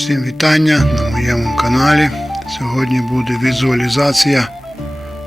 Всім вітання на моєму каналі. Сьогодні буде візуалізація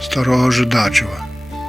старого Жидачева.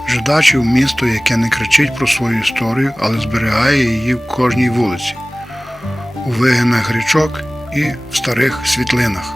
Жидачів місто, яке не кричить про свою історію, але зберігає її в кожній вулиці, у вигинах річок і в старих світлинах.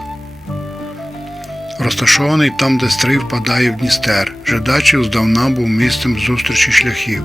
Розташований там, де стрий впадає в Дністер, Жидачів здавна був місцем зустрічі шляхів,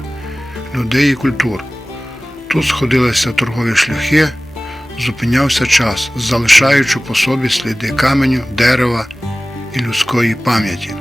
людей і культур. Тут сходилися торгові шляхи, зупинявся час, залишаючи по собі сліди каменю, дерева і людської пам'яті.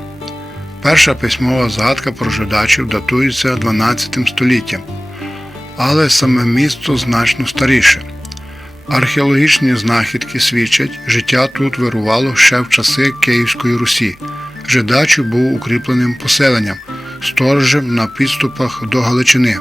Перша письмова згадка про жидачів датується 12 століттям, але саме місто значно старіше. Археологічні знахідки свідчать, життя тут вирувало ще в часи Київської Русі. Жидачів був укріпленим поселенням, сторожем на підступах до Галичини.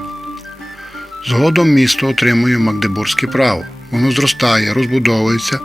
Згодом місто отримує Магдебурзьке право. Воно зростає, розбудовується,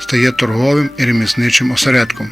стає торговим і ремісничим осередком.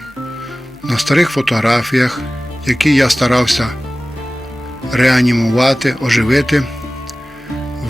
На старих фотографіях, які я старався реанімувати, оживити,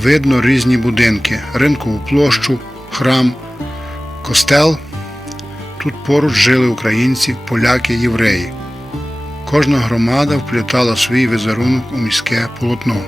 видно різні будинки, ринкову площу, храм, костел. Тут поруч жили українці, поляки, євреї. Кожна громада вплітала свій візерунок у міське полотно.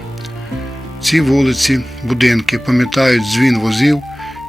Ці вулиці, будинки пам'ятають дзвін возів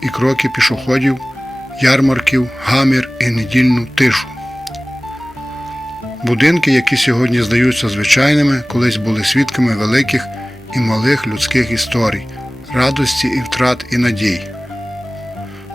і кроки пішоходів, ярмарків, гамір і недільну тишу. Будинки, які сьогодні здаються звичайними, колись були свідками великих і малих людських історій, радості і втрат і надій.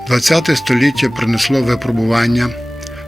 ХХ століття принесло випробування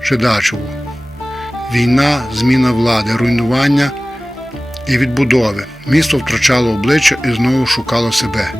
Жидачеву. Війна, зміна влади, руйнування і відбудови. Місто втрачало обличчя і знову шукало себе.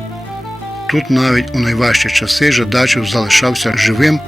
Тут навіть у найважчі часи Жидачев залишався живим,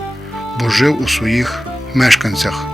бо жив у своїх мешканцях.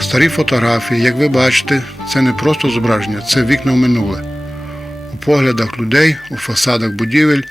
Старі фотографії, як ви бачите, це не просто зображення, це вікна в минуле. У поглядах людей, у фасадах будівель,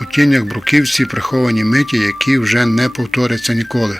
у тінях бруківці приховані миті, які вже не повторяться ніколи.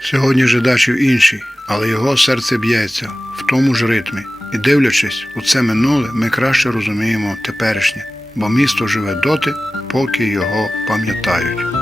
Сьогодні Жидачів інший, але його серце б'ється в тому ж ритмі. І дивлячись у це минуле, ми краще розуміємо теперішнє, бо місто живе доти, поки його пам'ятають.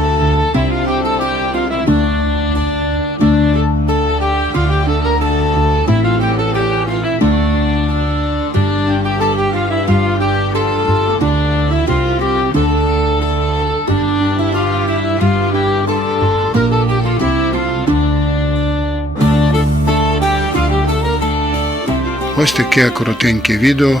Ось таке коротеньке відео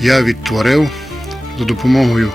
я відтворив за допомогою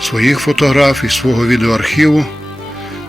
своїх фотографій, свого відеоархіву.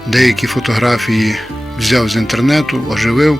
Деякі фотографії взяв з інтернету, оживив.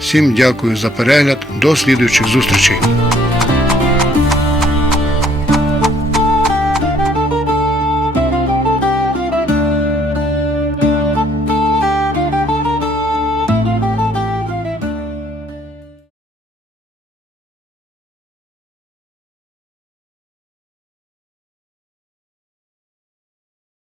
Всім дякую за перегляд. До слідуючих зустрічей.